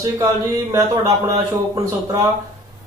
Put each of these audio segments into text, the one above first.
ਸ਼੍ਰੀ ਅਕਾਲ ਜੀ। ਮੈਂ ਤੁਹਾਡਾ ਆਪਣਾ Ashok Kansotra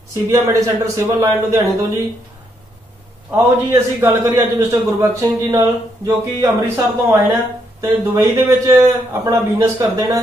Sibia medi centre civil line ਲੁਧਿਆਣੇ ਤੋਂ ਜੀ। ਆਓ ਜੀ, ਅਸੀਂ ਗੱਲ ਕਰੀਏ ਅੱਜ ਮਿਸਟਰ ਗੁਰਬਖਸ਼ ਸਿੰਘ ਜੀ ਨਾਲ, ਜੋ ਕਿ ਅੰਮ੍ਰਿਤਸਰ ਤੋਂ ਆਏ ਨੇ ਤੇ ਦੁਬਈ ਦੇ ਵਿੱਚ ਆਪਣਾ ਬਿਜ਼ਨਸ ਕਰਦੇ ਨੇ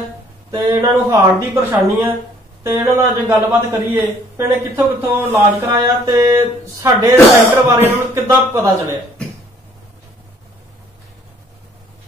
ਤੇ ਇਹਨਾਂ ਨੂੰ ਹਾਰਟ ਦੀ ਪਰੇਸ਼ਾਨੀ ਹੈ ਤੇ ਇਹਨਾਂ ਨਾਲ ਅੱਜ ਗੱਲਬਾਤ ਕਰੀਏ ਵੀ ਇਹਨੇ ਕਿੱਥੋਂ ਕਿੱਥੋਂ ਇਲਾਜ ਕਰਾਇਆ ਤੇ ਸਾਡੇ ਸੈਂਟਰ ਬਾਰੇ ਇਹਨਾਂ ਨੂੰ ਕਿੱਦਾਂ ਪਤਾ ਚੱਲਿਆ?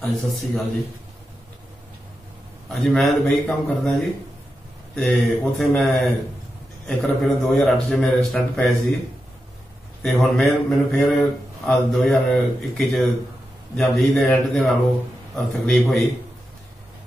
ਹਾਂਜੀ, ਸਤਿ ਸ੍ਰੀ ਅਕਾਲ ਜੀ। ਅੱਜ ਮੈਂ ਦੁਬਈ ਕੰਮ ਕਰਦਾ ਜੀ। ਤੇ ਉਥੇ ਮੈਂ ਇੱਕ ਵਾਰ ਪਹਿਲਾਂ 2008 ਚ ਮੇਰੇ ਸਟੰਟ ਪਏ ਸੀ ਤੇ ਹੁਣ ਮੈਂ, ਮੈਨੂੰ ਫਿਰ ਅੱਜ 2021 ਚ ਜਾਂ 20 ਦੇ ਐਂਡ ਦੇ ਨਾਲੋਂ ਅਹ ਤਕਲੀਫ ਹੋਈ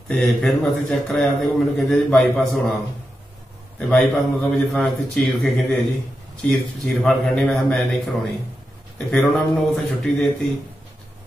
ਤੇ ਫਿਰ ਮੈਂ ਉੱਥੇ ਚੈੱਕ ਕਰਾਇਆ ਤੇ ਉਹ ਮੈਨੂੰ ਕਹਿੰਦੇ ਜੀ ਬਾਈਪਾਸ ਹੋਣਾ ਤੇ ਬਾਈਪਾਸ ਮਤਲਬ ਜਿਸ ਤਰ੍ਹਾਂ ਇੱਥੇ ਚੀਰ ਕੇ ਕਹਿੰਦੇ ਆ ਜੀ, ਚੀਰ ਚੀਰ ਫਾੜ ਕਰਨੀ ਮੈਂ ਕਿਹਾ ਮੈਂ ਨਹੀਂ ਕਰਾਉਣੀ। ਤੇ ਫਿਰ ਉਹਨਾਂ ਮੈਨੂੰ ਉੱਥੇ ਛੁੱਟੀ ਦੇ ਦਿੱਤੀ।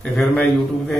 ਤੇ ਫਿਰ ਮੈਂ YouTube ਤੇ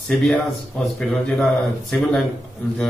ਸਿਵਿਆ ਹਸਪੀਟਲ ਜਿਹੜਾ ਸਿਵਲ ਲਾਈਨ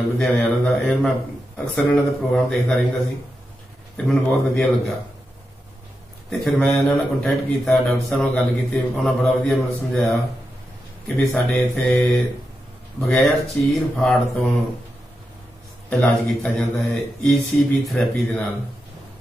ਲੁਧਿਆਣੇ ਵਾਲਾ ਦਾ, ਇਹ ਮੈਂ ਅਕਸਰ ਇਹਨਾਂ ਦਾ ਪ੍ਰੋਗਰਾਮ ਦੇਖਦਾ ਰਹਿੰਦਾ ਸੀ ਤੇ ਮੈਨੂੰ ਬਹੁਤ ਵਧੀਆ ਲੱਗਾ। ਤੇ ਫਿਰ ਮੈਂ ਇਹਨਾਂ ਨਾਲ ਕੰਟੈਕਟ ਕੀਤਾ, ਡਾਕਟਰ ਸਾਹਿਬ ਨਾਲ ਗੱਲ ਕੀਤੀ, ਉਹਨਾਂ ਬੜਾ ਵਧੀਆ ਮੈਨੂੰ ਸਮਝਾਇਆ ਕਿ ਵੀ ਸਾਡੇ ਇੱਥੇ ਬਗੈਰ ਚੀਰ ਫਾੜ ਤੋਂ ਇਲਾਜ ਕੀਤਾ ਜਾਂਦਾ ਹੈ ECB ਥੈਰੇਪੀ ਦੇ ਨਾਲ।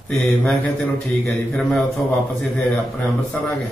ਤੇ ਮੈਂ ਕਿਹਾ ਚਲੋ ਠੀਕ ਹੈ ਜੀ, ਫਿਰ ਮੈਂ ਉੱਥੋਂ ਵਾਪਸ ਇੱਥੇ ਆਪਣੇ ਅੰਮ੍ਰਿਤਸਰ ਆ ਗਿਆ।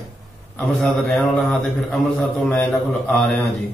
ਅੰਮ੍ਰਿਤਸਰ ਦਾ ਰਹਿਣ ਵਾਲਾ ਹਾਂ ਤੇ ਫਿਰ ਅੰਮ੍ਰਿਤਸਰ ਤੋਂ ਮੈਂ ਇਹਨਾਂ ਕੋਲ ਆ ਰਿਹਾ ਜੀ।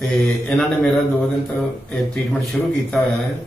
ਤੇ ਇਹਨਾਂ ਨੇ ਮੇਰਾ 2 ਦਿਨ ਤੋਂ ਇਹ ਟ੍ਰੀਟਮੈਂਟ ਸ਼ੁਰੂ ਕੀਤਾ ਹੋਇਆ ਹੈ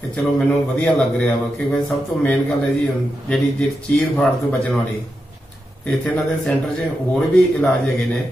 ਕਿ ਚਲੋ ਮੈਨੂੰ ਵਧੀਆ ਲੱਗ ਰਿਹਾ ਵਾ ਕਿਉਂਕਿ ਸਭ ਤੋਂ ਮੇਨ ਗੱਲ ਹੈ ਜੀ ਜਿਹੜੀ ਜਿਹੜੀ ਚੀਰ ਫਾੜ ਤੋਂ ਬਚਣ ਵਾਲੀ। ਤੇ ਇੱਥੇ ਇਹਨਾਂ ਦੇ ਸੈਂਟਰ 'ਚ ਹੋਰ ਵੀ ਇਲਾਜ ਹੈਗੇ ਨੇ।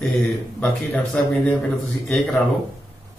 ਤੇ ਬਾਕੀ ਡਾਕਟਰ ਸਾਹਿਬ ਕਹਿੰਦੇ ਆ ਪਹਿਲਾਂ ਤੁਸੀਂ ਇਹ ਕਰਾ ਲਓ,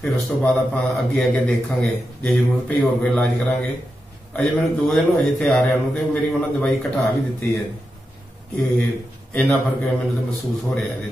ਫਿਰ ਉਸ ਤੋਂ ਬਾਅਦ ਆਪਾਂ ਅੱਗੇ ਅੱਗੇ ਦੇਖਾਂਗੇ, ਜੇ ਜ਼ਰੂਰਤ ਪਈ ਹੋਰ ਕੋਈ ਇਲਾਜ ਕਰਾਂਗੇ। ਅਜੇ ਮੈਨੂੰ 2 ਦਿਨ ਹੋਏ ਇੱਥੇ ਆ ਰਿਹਾ ਨੂੰ ਤੇ ਮੇਰੀ ਉਹਨਾਂ ਦਵਾਈ ਘਟਾ ਵੀ ਦਿੱਤੀ ਹੈ ਕਿ ਇੰਨਾ ਫ਼ਰਕ ਮੈਨੂੰ ਤਾਂ ਮਹਿਸੂਸ ਹੋ ਰਿਹਾ ਇਹਦੇ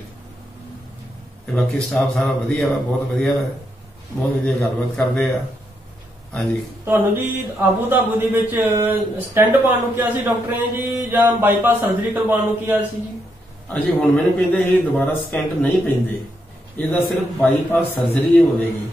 ਤੇ ਬਾਕੀ ਸਟਾਫ ਸਾਰਾ ਵਧੀਆ ਵਾ ਬਹੁਤ ਵਧੀਆ ਵਾ। ਬਹੁਤ ਵਧੀਆ ਗੱਲਬਾਤ ਕਰਦੇ ਆ। ਹਾਂਜੀ। ਤੁਹਾਨੂੰ ਜੀ ਆਬੂ ਧਾਬੂ ਦੇ ਵਿੱਚ ਸਟੈਂਡ ਪਾਉਣ ਨੂੰ ਕਿਹਾ ਸੀ ਡਾਕਟਰ ਨੇ ਜੀ ਜਾਂ ਬਾਈਪਾਸ ਸਰਜਰੀ ਕਰਵਾਉਣ ਨੂੰ ਕਿਹਾ ਸੀ ਜੀ? ਅਜੇ ਹੁਣ ਮੈਨੂੰ ਕਹਿੰਦੇ ਇਹ ਦੁਬਾਰਾ ਸਟੈਂਟ ਨਹੀਂ ਪੈਂਦੇ। ਇਹਦਾ ਸਿਰਫ ਬਾਈਪਾਸ ਸਰਜਰੀ ਹੋਵੇਗੀ।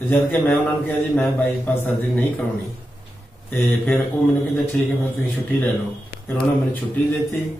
ਤੇ ਜਦ ਕਿ ਮੈਂ ਉਹਨਾਂ ਨੂੰ ਕਿਹਾ ਜੀ ਮੈਂ ਬਾਈਪਾਸ ਸਰਜਰੀ ਨਹੀਂ ਕਰਾਉਣੀ। ਤੇ ਫਿਰ ਉਹ ਮੈਨੂੰ ਕਹਿੰਦੇ ਠੀਕ ਹੈ ਫਿਰ ਤੁਸੀਂ ਛੁੱਟੀ ਲੈ ਲਓ। ਫਿਰ ਉਹਨਾਂ ਨੇ ਮੈਨੂੰ ਛੁੱਟੀ ਦਿੱਤੀ।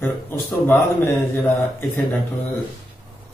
ਫਿਰ ਉਸ ਤੋਂ ਬਾਅਦ ਮੈਂ ਜਿਹੜਾ ਇੱਥੇ ਡਾਕਟਰ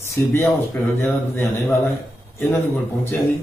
ਸੀਬੀਆ ਹਸਪੀਟਲ ਜਿਹੜਾ ਲੁਧਿਆਣੇ ਵਾਲਾ ਹੈ, ਇਹਨਾਂ ਦੇ ਕੋਲ ਪਹੁੰਚਿਆ ਜੀ।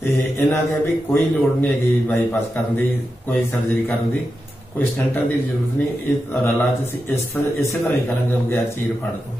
ਤੇ ਇਹਨਾਂ ਕਿਹਾ ਵੀ ਕੋਈ ਲੋੜ ਨਹੀਂ ਹੈਗੀ ਬਾਈਪਾਸ ਕਰਨ ਦੀ ਕੋਈ ਸਰਜਰੀ ਕਰਨ ਦੀ ਕੋਈ ਸਟੈਂਟਾਂ ਦੀ ਜ਼ਰੂਰਤ ਨਹੀਂ। ਇਹ ਤੁਹਾਡਾ ਇਲਾਜ ਅਸੀਂ ਇਸ ਇਸੇ ਤਰ੍ਹਾਂ ਹੀ ਕਰਾਂਗੇ ਬਗੈਰ ਚੀਰ ਫੜ ਤੋਂ।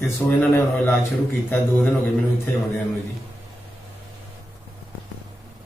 ਤੇ ਸੋ ਇਹਨਾਂ ਨੇ ਹੁਣ ਇਲਾਜ ਸ਼ੁਰੂ ਕੀਤਾ 2 ਦਿਨ ਹੋ ਗਏ ਮੈਨੂੰ ਇੱਥੇ ਆਉਂਦਿਆਂ ਨੂੰ ਜੀ।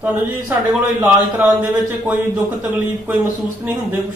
ਤੁਹਾਨੂੰ ਜੀ ਸਾਡੇ ਕੋਲ ਇਲਾਜ ਕਰਾਉਣ ਦੇ ਵਿੱਚ ਕੋਈ ਦੁੱਖ ਤਕਲੀਫ ਕੋਈ ਮਹਿਸੂਸ ਨਹੀਂ ਹੁੰਦੇ ਕੁਝ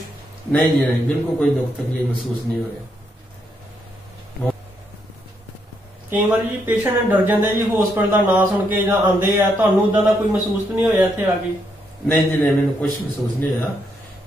ਨਹੀਂ ਜੀ, ਨਹੀਂ, ਬਿਲਕੁਲ ਕੋਈ ਦੁੱਖ ਤਕਲੀਫ ਮਹਿਸੂਸ ਨਹੀਂ ਹੋਇਆ ਕਈ ਵਾਰੀ ਜੀ ਪੇਸ਼ੈਂਟ ਡਰ ਜਾਂਦੇ ਜੀ ਹਸਪੀਟਲ ਦਾ ਨਾਂ ਸੁਣ ਕੇ ਜਾਂ ਆਂਦੇ ਆ, ਤੁਹਾਨੂੰ ਉਦਾਂ ਦਾ ਕੋਈ ਮਹਿਸੂਸ ਨਹੀਂ ਹੋਇਆ ਇੱਥੇ ਆ ਕੇ? ਨਹੀਂ ਜੀ, ਨਹੀਂ, ਮੈਨੂੰ ਕੁਝ ਮਹਿਸੂਸ ਨਹੀਂ ਹੋਇਆ,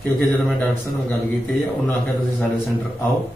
ਕਿਉਂਕਿ ਜਦੋਂ ਮੈਂ ਡਾਕਟਰ ਨਾਲ ਗੱਲ ਕੀਤੀ, ਉਹਨਾਂ ਆਖਿਆ ਤੁਸੀਂ ਸਾਡੇ ਸੈਂਟਰ ਆਓ,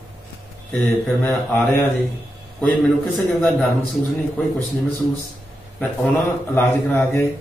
ਤੇ ਫਿਰ ਮੈਂ ਆ ਰਿਹਾ ਜੀ। ਕੋਈ ਮੈਨੂੰ ਕਿਸੇ ਕਿਸਮ ਦਾ ਡਰ ਮਹਿਸੂਸ ਨਹੀਂ, ਕੋਈ ਕੁਝ ਨਹੀਂ ਮਹਿਸੂਸ। ਮੈਂ ਆਉਣਾ, ਇਲਾਜ ਕਰਾ ਕੇ,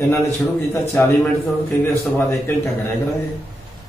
ਇਹਨਾਂ ਨੇ ਸ਼ੁਰੂ ਕੀਤਾ 40 ਮਿੰਟ ਤੋਂ, ਕਹਿੰਦੇ ਉਸ ਤੋਂ ਬਾਅਦ 1 ਘੰਟਾ ਕਰਿਆ ਕਰਾਂਗੇ।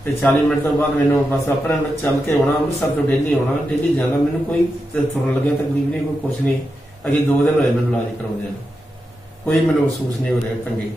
ਤੇ 40 ਮਿੰਟ ਤੋਂ ਬਾਅਦ ਮੈਨੂੰ ਬਸ ਆਪਣੇ ਨਾਲ ਚੱਲ ਕੇ ਆਉਣਾ, ਅੰਮ੍ਰਿਤਸਰ ਤੋਂ ਡੇਲੀ ਆਉਣਾ, ਡੇਲੀ ਜਾਂਦਾ। ਮੈਨੂੰ ਕੋਈ ਤੁਰਨ ਲੱਗਿਆ ਤਕਲੀਫ ਨਹੀਂ, ਕੋਈ ਕੁਝ ਨਹੀਂ। ਅਜੇ 2 ਦਿਨ ਹੋਏ ਮੈਨੂੰ ਇਲਾਜ ਕਰਾਉਂਦਿਆਂ ਨੂੰ। ਕੋਈ ਮੈਨੂੰ ਮਹਿਸੂਸ ਨਹੀਂ ਹੋ ਰਿਹਾ ਤੰਗੀ।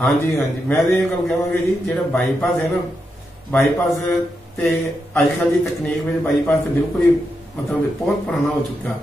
ਹਾਂਜੀ ਹਾਂਜੀ। ਮੈਂ ਵੀ ਇਹ ਗੱਲ ਕਹਾਂਗਾ ਜੀ, ਜਿਹੜਾ ਬਾਈਪਾਸ ਹੈ ਨਾ ਬਾਈਪਾਸ ਤੇ ਅੱਜ ਕੱਲ੍ਹ ਦੀ ਤਕਨੀਕ ਵਿੱਚ ਬਾਈਪਾਸ ਤੇ ਬਿਲਕੁਲ ਹੀ ਮਤਲਬ ਬਹੁਤ ਪੁਰਾਣਾ ਹੋ ਚੁੱਕਾ।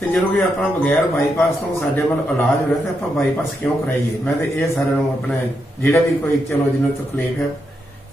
ਤੇ ਜਦੋਂ ਕਿ ਆਪਣਾ ਬਗੈਰ ਬਾਈਪਾਸ ਤੋਂ ਸਾਡੇ ਵੱਲ ਇਲਾਜ ਹੋ ਰਿਹਾ, ਤੇ ਆਪਾਂ ਬਾਈਪਾਸ ਕਿਉਂ ਕਰਾਈਏ? ਮੈਂ ਤੇ ਇਹ ਸਾਰਿਆਂ ਨੂੰ ਆਪਣੇ, ਜਿਹੜਾ ਵੀ ਕੋਈ, ਚਲੋ ਜਿਹਨੂੰ ਤਕਲੀਫ ਹੈ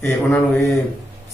ਤੇ ਉਹਨਾਂ ਨੂੰ ਇਹ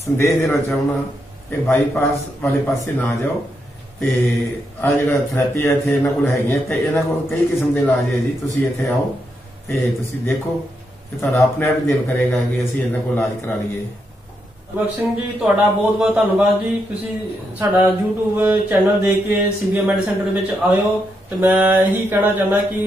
ਸੰਦੇਸ਼ ਦੇਣਾ ਚਾਹੁੰਦਾ ਕਿ ਬਾਈਪਾਸ ਵਾਲੇ ਪਾਸੇ ਨਾ ਜਾਓ। ਤੇ ਆ ਜਿਹੜਾ ਥੈਰੇਪੀ ਹੈ, ਇੱਥੇ ਇਹਨਾਂ ਕੋਲ ਹੈਗੀਆਂ, ਤੇ ਇਹਨਾਂ ਕੋਲ ਕਈ ਕਿਸਮ ਦੇ ਇਲਾਜ ਹੈ ਜੀ, ਤੁਸੀਂ ਇੱਥੇ ਆਓ ਤੇ ਤੁਸੀਂ ਦੇਖੋ। ਤੇ ਤੁਹਾਡਾ ਆਪਣੇ ਆਪ ਦਿਲ ਕਰੇਗਾ ਕਿ ਅਸੀਂ ਇਹਨਾਂ ਕੋਲ ਇਲਾਜ ਕਰਾ ਲਈਏ। ਬਖਸ਼ ਸਿੰਘ ਜੀ, ਤੁਹਾਡਾ ਬਹੁਤ ਬਹੁਤ ਧੰਨਵਾਦ ਜੀ। ਤੁਸੀਂ ਸਾਡਾ YouTube ਚੈਨਲ ਦੇਖ ਕੇ ਸੀਬੀਐਮ ਮੈਡੀ ਸੈਂਟਰ ਵਿੱਚ ਆਇਓ ਤੇ ਮੈਂ ਇਹੀ ਕਹਿਣਾ ਚਾਹੁੰਦਾ ਕਿ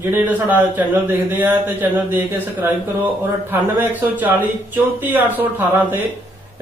ਜਿਹੜੇ ਜਿਹੜੇ ਸਾਡਾ ਚੈਨਲ ਦੇਖਦੇ ਆ ਤੇ ਚੈਨਲ ਦੇਖ ਕੇ ਸਬਸਕ੍ਰਾਈਬ ਕਰੋ ਔਰ 98140 34818 ਤੇ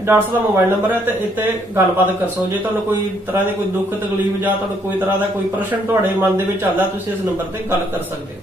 ਡਾਕਟਰ ਦਾ ਮੋਬਾਈਲ ਨੰਬਰ ਹੈ ਤੇ ਇੱਥੇ ਗੱਲਬਾਤ ਕਰ ਜੇ ਤੁਹਾਨੂੰ ਕੋਈ ਤਰ੍ਹਾਂ ਦੀ ਕੋਈ ਦੁੱਖ, ਤਕਲੀਫ ਜਾਂ ਤੁਹਾਨੂੰ ਕੋਈ ਤਰ੍ਹਾਂ ਦਾ ਕੋਈ ਪ੍ਰਸ਼ਨ ਤੁਹਾਡੇ ਮਨ ਦੇ ਵਿੱਚ ਆਉਂਦਾ, ਤੁਸੀਂ ਇਸ ਨੰਬਰ ਤੇ ਗੱਲ ਕਰ ਸਕਦੇ ਹੋ।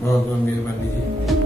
ਬਹੁਤ ਬਹੁਤ ਮਿਹਰਬਾਨੀ ਜੀ।